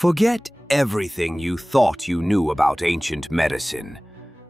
Forget everything you thought you knew about ancient medicine.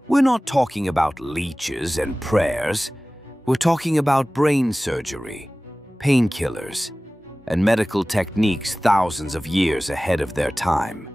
We're not talking about leeches and prayers. We're talking about brain surgery, painkillers, and medical techniques thousands of years ahead of their time.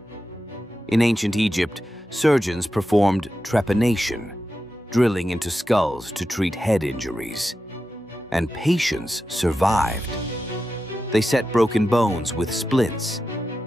In ancient Egypt, surgeons performed trepanation, drilling into skulls to treat head injuries. And patients survived. They set broken bones with splints,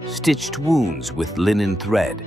stitched wounds with linen thread,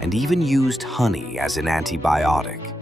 and even used honey as an antibiotic.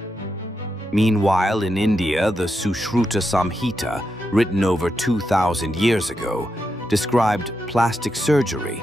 Meanwhile, in India, the Sushruta Samhita, written over 2,000 years ago, described plastic surgery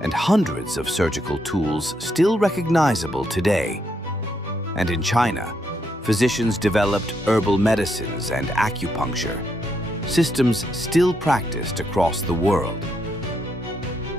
and hundreds of surgical tools still recognizable today. And in China, physicians developed herbal medicines and acupuncture, systems still practiced across the world.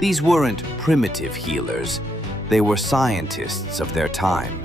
These weren't primitive healers, they were scientists of their time.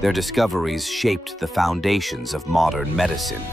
Their discoveries shaped the foundations of modern medicine,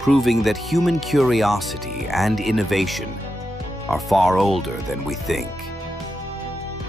proving that human curiosity and innovation are far older than we think.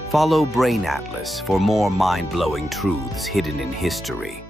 Follow Brain Atlas for more mind-blowing truths hidden in history.